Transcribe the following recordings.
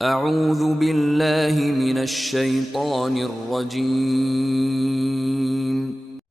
أعوذ بالله من الشيطان الرجيم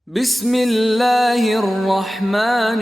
بسم الله الرحمن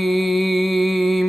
الرحيم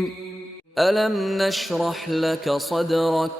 ألم نشرح لك صدرك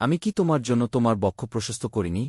আমি কি তোমার জন্য তোমার বক্ষ প্রশস্ত করিনি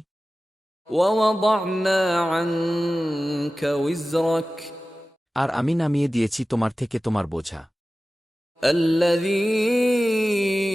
ووضعنا عنك وزرك আর আমি নামিয়ে দিয়েছি তোমার থেকে তোমার বোঝা الذي أنقض ظهرك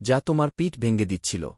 যা তোমার পিঠ ভেঙ্গে দিচ্ছিল।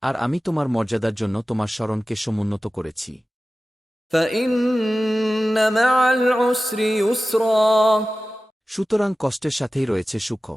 আর আমি তোমার মর্যাদার জন্য তোমার স্মরণকে সমুন্নত করেছি। সুতরাং কষ্টের সাথেই রয়েছে সুখ।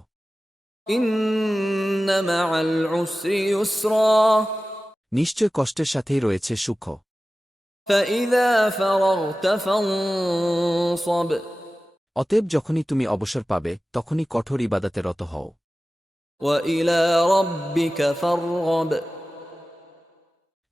নিশ্চয় কষ্টের সাথেই রয়েছে সুখ। অতএব যখনই তুমি অবসর পাবে তখনই কঠোর ইবাদাতে রত হও।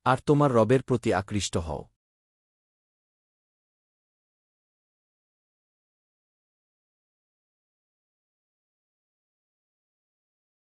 আর তোমার রবের প্রতি আকৃষ্ট হও।